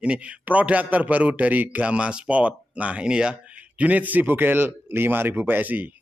Ini produk terbaru dari Gamma Sport. Nah, ini ya. Unit Sibogel 5000 PSI.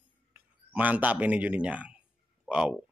Mantap ini unitnya. Wow.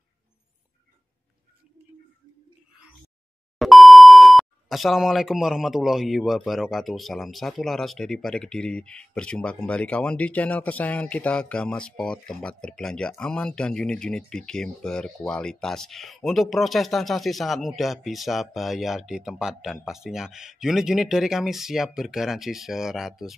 Assalamualaikum warahmatullahi wabarakatuh. Salam satu laras dari pada Kediri. Berjumpa kembali kawan di channel kesayangan kita Gama Spot Tempat berbelanja aman dan unit-unit big game berkualitas. Untuk proses transaksi sangat mudah Bisa bayar di tempat Dan pastinya unit-unit dari kami siap bergaransi 100%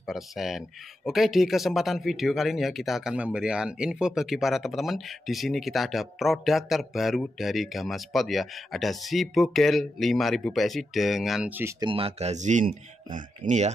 Oke di kesempatan video kali ini ya Kita akan memberikan info bagi para teman-teman. Di sini kita ada produk terbaru dari Gama Spot ya. Ada Sibogel 5000 PSI dengan dengan sistem magazin. Nah ini ya.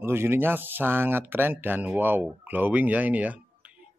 Untuk unitnya sangat keren dan wow glowing ya ini ya.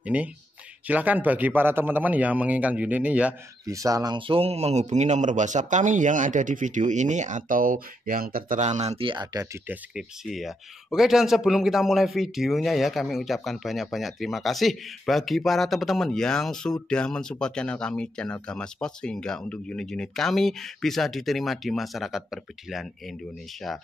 Ini silahkan bagi para teman-teman yang menginginkan unit ini ya bisa langsung menghubungi nomor WhatsApp kami yang ada di video ini atau yang tertera nanti ada di deskripsi ya. Oke dan sebelum kita mulai videonya ya kami ucapkan banyak-banyak terima kasih bagi para teman-teman yang sudah mensupport channel kami channel Gama Sport sehingga untuk unit-unit kami bisa diterima di masyarakat perbedilan Indonesia.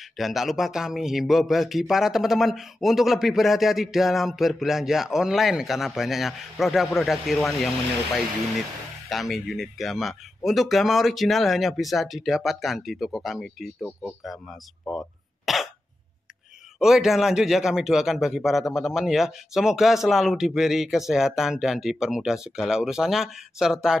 Dan tak lupa kami himbau bagi para teman-teman untuk lebih berhati-hati dalam berbelanja online karena banyaknya produk produk-produk tiruan yang menyerupai unit kami unit Gama. Untuk Gama original hanya bisa didapatkan di toko kami di toko Gama Sport. Oke dan lanjut ya kami doakan bagi para teman-teman ya Semoga selalu diberi kesehatan dan dipermudah segala urusannya Serta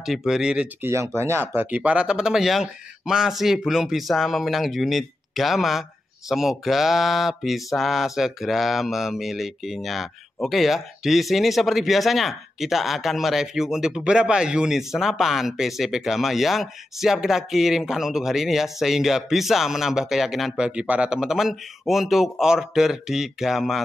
diberi rezeki yang banyak bagi para teman-teman yang masih belum bisa meminang unit Gama Semoga bisa segera memilikinya. Oke ya, di sini seperti biasanya kita akan mereview untuk beberapa unit senapan PCP Gamma yang siap kita kirimkan untuk hari ini ya, sehingga bisa menambah keyakinan bagi para teman-teman untuk order di Gamma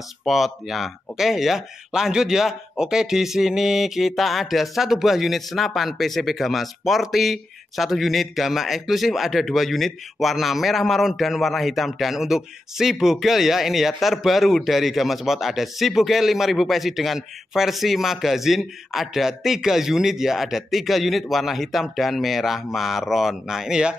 Spot ya. Oke ya, lanjut ya. Oke di sini kita ada satu buah unit senapan PCP Gamma Sporty satu unit gamma eksklusif ada dua unit warna merah marun dan warna hitam dan untuk si bogel ya ini ya terbaru dari gamma sport ada si bogel 5000 PSI dengan versi magazin ada tiga unit ya ada tiga unit warna hitam dan merah marun nah ini ya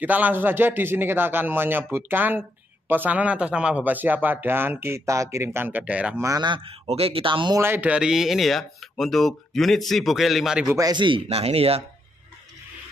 kita langsung saja di sini kita akan menyebutkan pesanan atas nama Bapak siapa dan kita kirimkan ke daerah mana. Oke, kita mulai dari ini ya. Untuk unit si Bogel 5000 PSI. Nah, ini ya.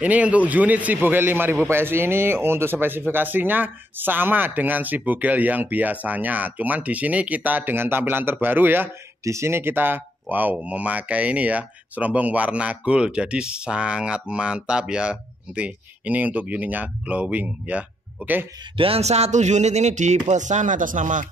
Ini untuk unit si Bogel 5000 PSI ini untuk spesifikasinya sama dengan si Bogel yang biasanya. Cuman di sini kita dengan tampilan terbaru ya. Di sini kita wow memakai ini ya serombong warna gold. Jadi sangat mantap ya. Nanti ini untuk unitnya glowing ya. Oke. Dan satu unit ini dipesan atas nama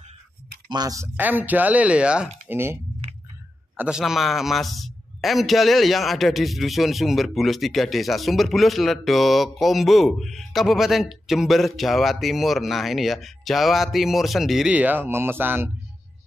Mas M Jalil ya. Ini atas nama Mas M Jalil yang ada di dusun Sumber Bulus 3 desa Sumber Bulus Ledo Kombo Kabupaten Jember Jawa Timur nah ini ya Jawa Timur sendiri ya memesan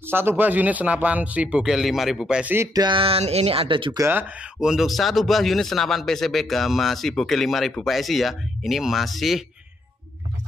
satu buah unit senapan si Bogel 5000 PSI dan ini ada juga untuk satu buah unit senapan PCP Gamma si Bogel 5000 PSI ya. Ini masih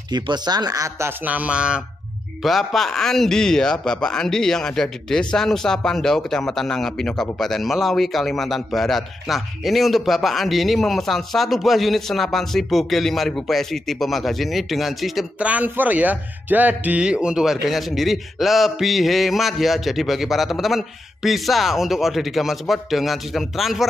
dipesan atas nama Bapak Andi ya, Bapak Andi yang ada di Desa Nusa Pandau, Kecamatan Nangapino, Kabupaten Melawi, Kalimantan Barat. Nah, ini untuk Bapak Andi ini memesan satu buah unit senapan Siboge 5000 PSI tipe magazin ini dengan sistem transfer ya. Jadi untuk harganya sendiri lebih hemat ya. Jadi bagi para teman-teman bisa untuk order di Gaman Sport dengan sistem transfer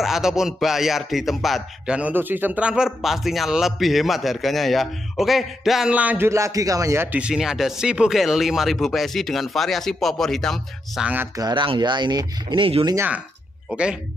ataupun bayar di tempat. Dan untuk sistem transfer pastinya lebih hemat harganya ya. Oke, dan lanjut lagi kawan ya. Di sini ada Siboge 5000 PSI dengan variasi popor hitam sangat garang ya ini. Ini unitnya oke.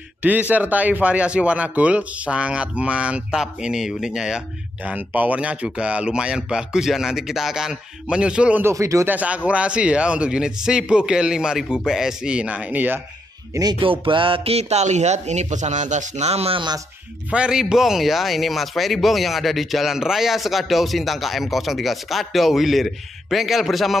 Disertai variasi warna gold sangat mantap ini unitnya ya. Dan powernya juga lumayan bagus ya. Nanti kita akan menyusul untuk video tes akurasi ya untuk unit Sibogel 5000 PSI nah ini ya ini coba kita lihat ini pesanan atas nama Mas Ferry Bong ya. Ini Mas Ferry Bong yang ada di Jalan Raya Sekadau Sintang KM 03 Sekadau Hilir. Bengkel bersama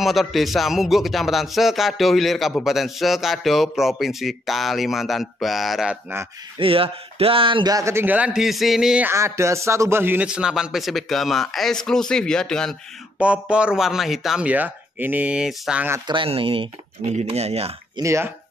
motor Desa Mungguk Kecamatan Sekadau Hilir Kabupaten Sekadau Provinsi Kalimantan Barat. Nah, ini ya. Dan nggak ketinggalan di sini ada satu buah unit senapan PCP Gamma eksklusif ya dengan popor warna hitam ya. Ini sangat keren ini. Ini unitnya ya. Ini ya.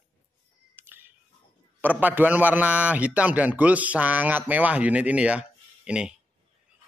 Perpaduan warna hitam dan gold sangat mewah unit ini ya. Ini.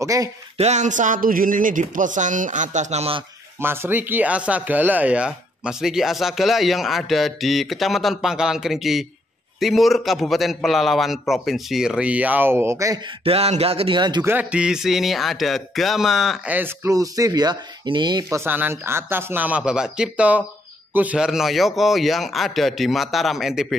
Oke, dan satu unit ini dipesan atas nama Mas Riki Asagala ya. Mas Riki Asagala yang ada di Kecamatan Pangkalan Kerinci Timur Kabupaten Pelalawan Provinsi Riau. Oke, dan gak ketinggalan juga di sini ada gama eksklusif ya. Ini pesanan atas nama Bapak Cipto Kusharno Yoko yang ada di Mataram NTB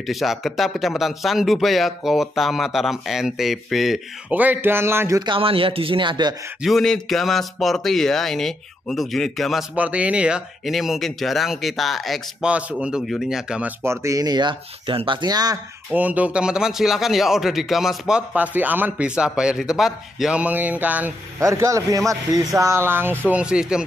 Desa Getap Kecamatan Sandubaya Kota Mataram NTB. Oke dan lanjut kawan ya di sini ada unit Gamma Sporty ya ini untuk unit Gamma Sporty ini ya. Ini mungkin jarang kita ekspos untuk unitnya Gamma Sporty ini ya. Dan pastinya untuk teman-teman silahkan ya order di Gamma Sport pasti aman bisa bayar di tempat. Yang menginginkan harga lebih hemat bisa langsung sistem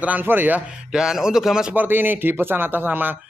transfer ya. Dan untuk Gamma Sporty ini dipesan atas nama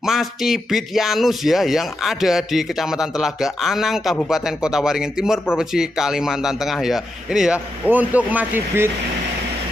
Mas Cibit Yanus ya yang ada di Kecamatan Telaga Anang Kabupaten Kota Waringin Timur Provinsi Kalimantan Tengah ya. Ini ya untuk Mas Cibit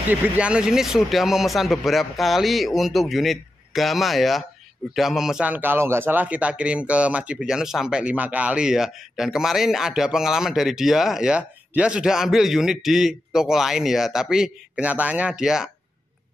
Cibit Yanus ini sudah memesan beberapa kali untuk unit Gama ya. Sudah memesan kalau nggak salah kita kirim ke Mas Cibit Yanus sampai lima kali ya. Dan kemarin ada pengalaman dari dia ya. Dia sudah ambil unit di toko lain ya, tapi kenyataannya dia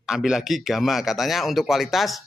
ambil lagi Gama. Katanya untuk kualitas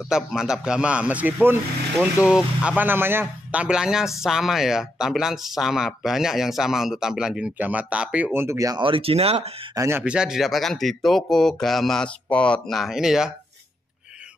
tetap mantap gama. Meskipun untuk apa namanya tampilannya sama ya. Tampilan sama. Banyak yang sama untuk tampilan unit gama. Tapi untuk yang original hanya bisa didapatkan di toko gama sport. Nah ini ya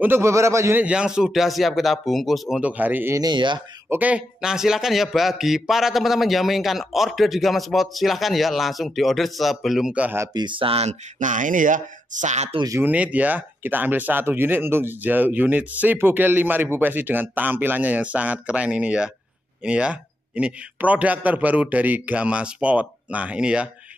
untuk beberapa unit yang sudah siap kita bungkus untuk hari ini ya. Oke, nah silahkan ya bagi para teman-teman yang menginginkan order di Gama Sport silahkan ya langsung diorder sebelum kehabisan. Nah ini ya satu unit ya kita ambil satu unit untuk unit Sibogel 5000 PSI dengan tampilannya yang sangat keren ini ya. Ini ya. Ini produk terbaru dari Gama Sport. Nah ini ya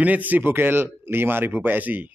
unit Sibogel 5000 PSI.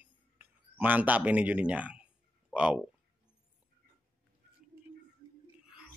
Mantap ini unitnya. Wow.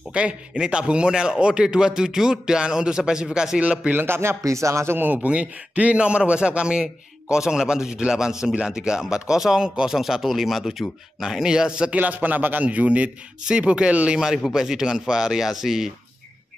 Oke, ini tabung model OD27 dan untuk spesifikasi lebih lengkapnya bisa langsung menghubungi di nomor WhatsApp kami 087893400157. Nah, ini ya sekilas penampakan unit Sibugel 5000 PSI dengan variasi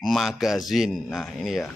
magazin. Nah, ini ya.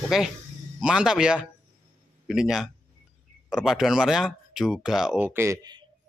Oke, mantap ya unitnya. Perpaduan warnanya juga oke.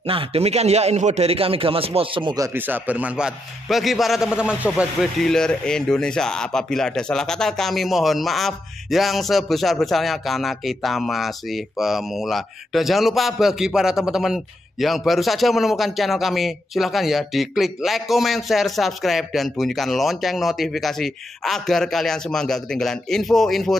Nah, demikian ya info dari kami Gama Sport. Semoga bisa bermanfaat bagi para teman-teman sobat dealer Indonesia. Apabila ada salah kata, kami mohon maaf yang sebesar-besarnya karena kita masih pemula. Dan jangan lupa bagi para teman-teman yang baru saja menemukan channel kami, silahkan ya diklik like, comment, share, subscribe, dan bunyikan lonceng notifikasi agar kalian semua nggak ketinggalan info-info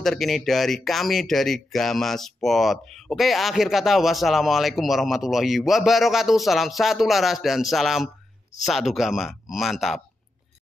terkini dari kami dari Gama Sport. Oke, akhir kata wassalamualaikum warahmatullahi wabarakatuh. Salam satu laras dan salam satu gama. Mantap.